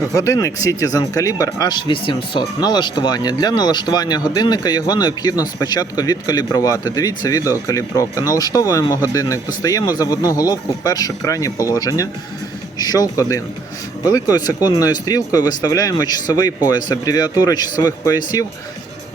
Годинник Citizen Caliber H800. Налаштування. Для налаштування годинника його необхідно спочатку відкалібрувати. Дивіться відео калібровка. Налаштовуємо годинник, достаємо заводну головку в перше крайнє положення. Щолк 1. Великою секундною стрілкою виставляємо часовий пояс, абревіатура часових поясів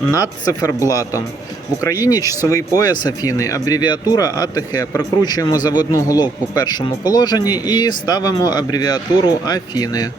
над циферблатом. В Україні часовий пояс Афіни, абревіатура АТХ. Прокручуємо заводну головку в першому положенні і ставимо абревіатуру Афіни.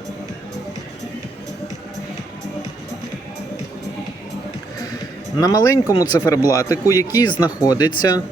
На маленькому циферблатику, який знаходиться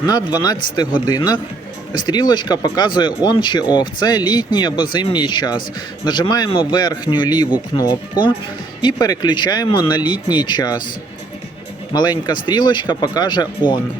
на 12 годинах, стрілочка показує on чи off. Це літній або зимній час. Нажимаємо верхню ліву кнопку і переключаємо на літній час. Маленька стрілочка покаже on.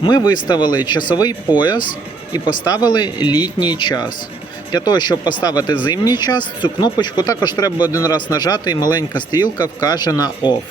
Ми виставили часовий пояс і поставили літній час. Для того, щоб поставити зимній час, цю кнопочку також треба один раз нажати, і маленька стрілка вкаже на OFF.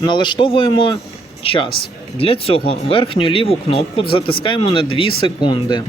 Налаштовуємо час. Для цього верхню ліву кнопку затискаємо на 2 секунди.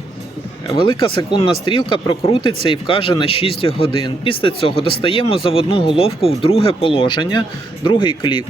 Велика секундна стрілка прокрутиться і вкаже на 6 годин. Після цього достаємо заводну головку в друге положення, другий клік.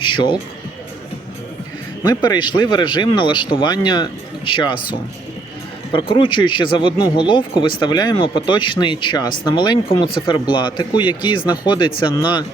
Щолк. Ми перейшли в режим налаштування часу. Прокручуючи заводну головку, виставляємо поточний час на маленькому циферблатику, який знаходиться на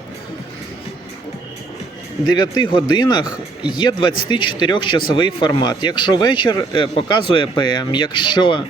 9 годинах. Є 24-часовий формат. Якщо вечір е, показує ПМ, якщо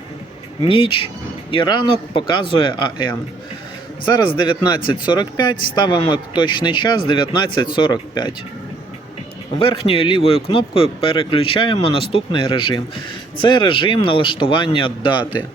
ніч і ранок показує АМ. Зараз 19.45, ставимо точний час 19.45. Верхньою лівою кнопкою переключаємо наступний режим. Це режим налаштування дати.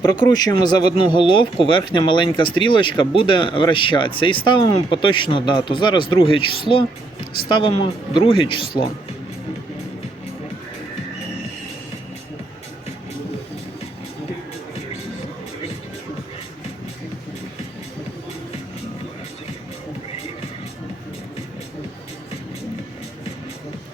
Прокручуємо заводну головку, верхня маленька стрілочка буде вращатися і ставимо поточну дату. Зараз друге число. Ставимо друге число.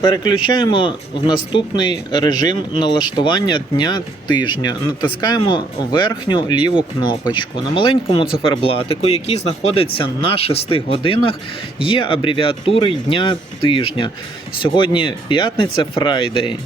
Переключаємо в наступний режим налаштування дня тижня. Натискаємо верхню ліву кнопочку. На маленькому циферблатику, який знаходиться на 6 годинах, є абревіатури дня тижня. Сьогодні п'ятниця Friday.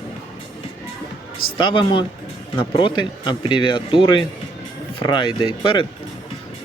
Ставимо напроти абревіатури Friday перед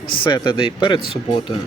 Saturday, перед суботою.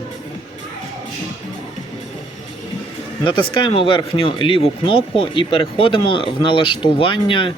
Натискаємо верхню ліву кнопку і переходимо в налаштування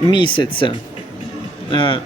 місяця. Е,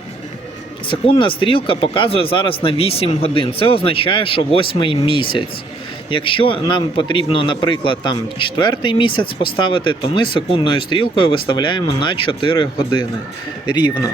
Секундна стрілка показує зараз на 8 годин. Це означає, що восьмий місяць. Якщо нам потрібно, наприклад, там четвертий місяць поставити, то ми секундною стрілкою виставляємо на 4 години рівно.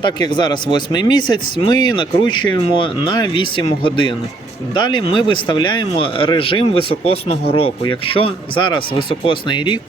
Так як зараз восьмий місяць, ми накручуємо на 8 годин. Далі ми виставляємо режим високосного року. Якщо зараз високосний рік,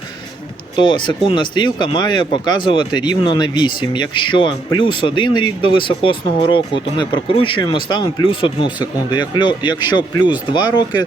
то секундна стрілка має показувати рівно на 8. Якщо плюс 1 рік до високосного року, то ми прокручуємо, ставимо плюс 1 секунду. Якщо- плюс 2 роки,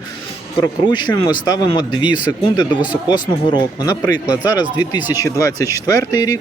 прокручуємо, ставимо 2 секунди до високосного року. Наприклад, зараз 2024 рік.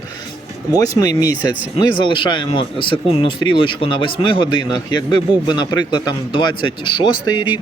Восьмий місяць ми залишаємо секундну стрілочку на 8 годинах. Якби був би, наприклад, там 26 рік,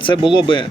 це було би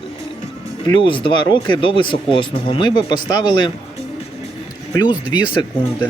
плюс 2 роки до високосного. Ми би поставили плюс 2 секунди.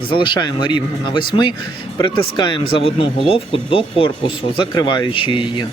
Залишаємо рівно на 8, притискаємо заводну головку до корпусу, закриваючи її.